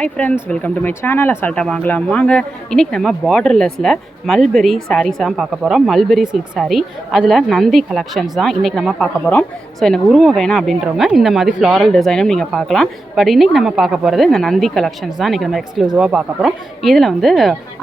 Hi friends welcome to my channel அசால்ட்டாக வாங்கலாம். வாங்க. இன்றைக்கி நம்ம பார்டர்லெஸில் மல்பெரி சாரீஸ் தான் பார்க்க போகிறோம் மல்பெரி சில்க் சாரீ அதில் நந்தி கலெக்ஷன்ஸ் தான் இன்றைக்கி நம்ம பார்க்க போகிறோம் ஸோ எனக்கு உருவம் வேணாம் அப்படின்றவங்க இந்த மாதிரி ஃப்ளாரல் டிசைனும் நீங்கள் பார்க்கலாம். பட் இன்றைக்கி நம்ம பார்க்க போகிறது இந்த நந்தி கலெக்ஷன்ஸ் தான் இன்றைக்கி நம்ம எக்ஸ்க்ளூசிவாக பார்க்க போகிறோம் இதில் வந்து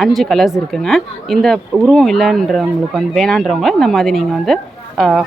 அஞ்சு கலர்ஸ் இருக்குங்க. இந்த உருவம் இல்லைன்றவங்களுக்கு வந்து வேணான்றவங்க இந்த மாதிரி நீங்கள் வந்து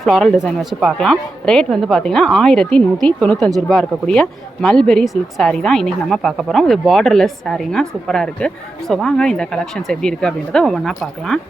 ஃப்ளாரல் டிசைன் வச்சு பார்க்கலாம். ரேட் வந்து பார்த்தீங்கன்னா ஆயிரத்தி நூற்றி தொண்ணூத்தஞ்சு ரூபா இருக்கக்கூடிய மல்பெரி சில்க் சாரீ தான் இன்றைக்கி நம்ம பார்க்க போகிறோம் இது பார்டர்லெஸ் சாரீங்க சூப்பராக இருக்குது ஸோ வாங்க இந்த கலெக்ஷன்ஸ் எப்படி இருக்குது அப்படின்றத ஒவ்வொன்றா பார்க்கலாம்.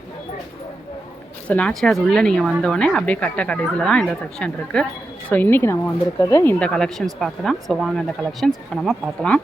ஸோ நாச்சியாஸ் உள்ளே நீங்கள் வந்தோடனே அப்படியே கட்ட கடைசியில் தான் இந்த செக்ஷன் இருக்குது ஸோ இன்றைக்கி நம்ம வந்திருக்கிறது இந்த கலெக்ஷன்ஸ் பார்க்க தான். ஸோ வாங்க இந்த கலெக்ஷன்ஸ் இப்போ நம்ம பார்க்கலாம்.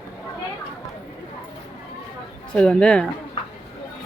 ஸோ இது வந்து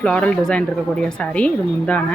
ஃப்ளாரல் டிசைன் இருக்கக்கூடிய சாரீ இது முந்தான.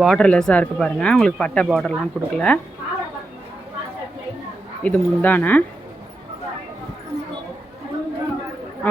பார்டர்லெஸ்ஸாக இருக்குது பாருங்கள் உங்களுக்கு பட்டை பார்டர்லாம் கொடுக்கல. இது முந்தான.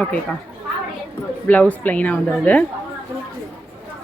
ஓகேக்கா ப்ளவுஸ் ப்ளைனாக வந்துடுது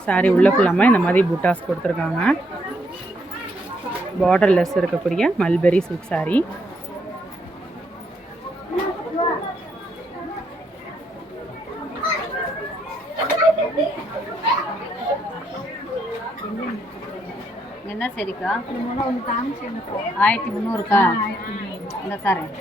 saree உள்ள ஃபுல்லாமல் இந்த மாதிரி புட்டாஸ் கொடுத்துருக்காங்க. பார்டர்லெஸ் இருக்கக்கூடிய மல்பெரி சில்க் சாரீ என்ன சரிக்கா? ஆயிரத்தி முந்நூறுக்கா? இந்த தரேன்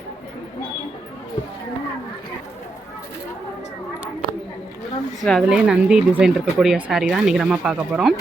ஸோ அதுலேயே நந்தி டிசைன் இருக்கக்கூடிய saree தான் இன்றைக்கி நம்ம பார்க்க போகிறோம்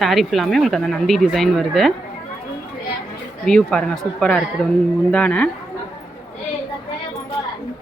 saree ஃபுல்லாமே உங்களுக்கு அந்த நந்தி டிசைன் வருது. வியூ பாருங்கள் சூப்பராக இருக்குது. முந்தான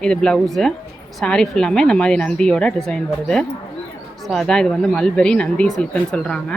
இது ப்ளவுஸு saree ஃபுல்லாமே இந்த மாதிரி நந்தியோட டிசைன் வருது. ஸோ அதான் இது வந்து மல்பெரி நந்தி சில்க்குன்னு சொல்கிறாங்க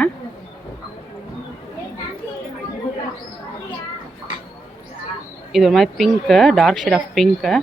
இது ஒரு மாதிரி pink dark shade of pink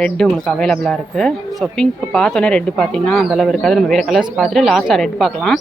red உங்களுக்கு அவைலபிளாக இருக்குது ஸோ பிங்க் பார்த்தோன்னே ரெட்டு பார்த்தீங்கன்னா அந்தளவு இருக்காது. நம்ம வேறு கலர்ஸ் பார்த்துட்டு லாஸ்ட்டாக ரெட் பார்க்கலாம்.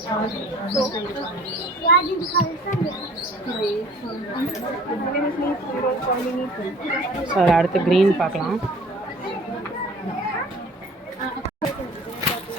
ஸோ அதில் அடுத்து க்ரீன் பார்க்கலாம்.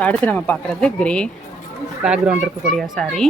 அடுத்து நம்ம பார்க்குறது கிரே பேக்ரவுண்ட் இருக்கக்கூடிய saree.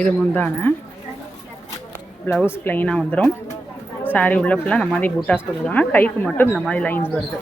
இது முந்தான. ப்ளவுஸ் ப்ளைனாக வந்துடும் saree உள்ள ஃபுல்லாக இந்த மாதிரி பூட்டாஸ் கொடுத்துருக்காங்க கைக்கு மட்டும் இந்த மாதிரி லைன்ஸ் வருது.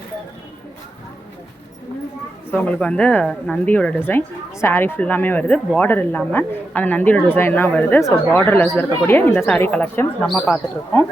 ஸோ உங்களுக்கு வந்து நந்தியோட டிசைன் saree ஃபுல்லாமே வருது. பார்டர் இல்லாமல் அந்த நந்தியோட டிசைன் தான் வருது. ஸோ பார்டர்லெஸ் இருக்கக்கூடிய இந்த saree கலெக்ஷன்ஸ் நம்ம பார்த்துட்ருக்கோம்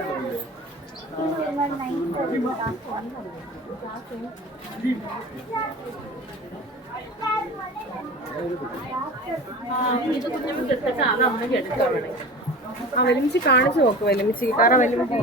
ആ വലിമിച്ച് കാണിച്ചു നോക്ക് വലിമിച്ച് കാരണം വലിമിച്ച്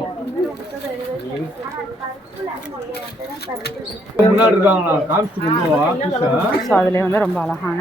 முன்னாடி இருக்காங்களா காமிச்சு கொண்டு வா கிருஷ்ணா. ஸோ அதுலேயே வந்து ரொம்ப அழகான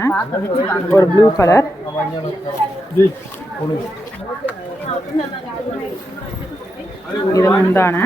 ஒரு ப்ளூ கலர் ஜி, கொடு. இது முந்தான.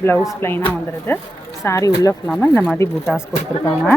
ப்ளவுஸ் ப்ளைனாக வந்துடுது சாரீ உள்ள ஃபுல்லாமல் இந்த மாதிரி பூட்டாஸ் கொடுத்துருக்காங்க.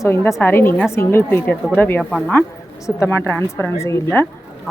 ஸோ இந்த சாரீ நீங்கள் சிங்கிள் ப்ளீட் எடுத்து கூட வியர் பண்ணலாம். சுத்தமாக டிரான்ஸ்பரன்சி இல்லை.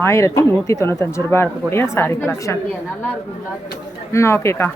ஆயிரத்தி நூற்றி தொண்ணூத்தஞ்சு ரூபா இருக்கக்கூடிய சாரீ கலெக்ஷன் ம் ஓகேக்கா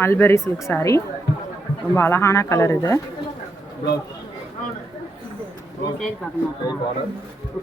மல்பெரி சில்க் சாரீ ரொம்ப அழகான கலர் இது.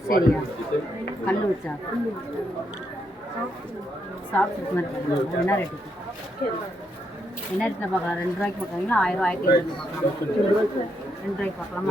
சரியா. கல் வச்சா? சாப்பிட்டு மாதிரி. என்ன ரேட்டு என்ன ரேட்டில் பார்க்கலாம்? ரெண்டு ரூபாய்க்கு பார்க்குறீங்களா? ஆயிரம் ஆயிரத்தி ஐநூறு ரெண்டு ரூபாய்க்கு பார்க்கலாமா.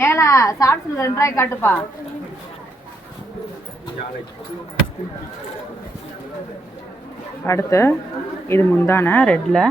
மேலே ஷார்ட்ஸில் ரெண்டு ரூபாய்க்கு காட்டுப்பா. அடுத்து இது முந்தான ரெட்டில்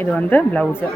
இது வந்து ப்ளவுஸு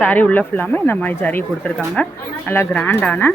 சாரீ உள்ள ஃபுல்லாமே இந்த மாதிரி ஜரி கொடுத்துருக்காங்க. நல்லா கிராண்டான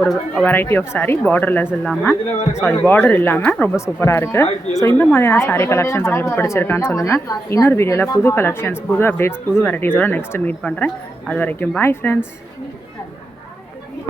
ஒரு வெரைட்டி ஆஃப் சாரீ பார்டர்லெஸ் இல்லாமல் சாரி பார்டர் இல்லாமல் ரொம்ப சூப்பராக இருக்குது ஸோ இந்த மாதிரியான சாரீ கலெக்ஷன்ஸ் உங்களுக்கு பிடிச்சிருக்கான்னு சொல்லுங்கள் இன்னொரு வீடியோவில் புது கலெக்ஷன்ஸ் புது அப்டேட்ஸ் புது வெரைட்டிஸோட நெக்ஸ்ட்டு மீட் பண்ணுறேன் அது வரைக்கும் பாய் ஃப்ரெண்ட்ஸ்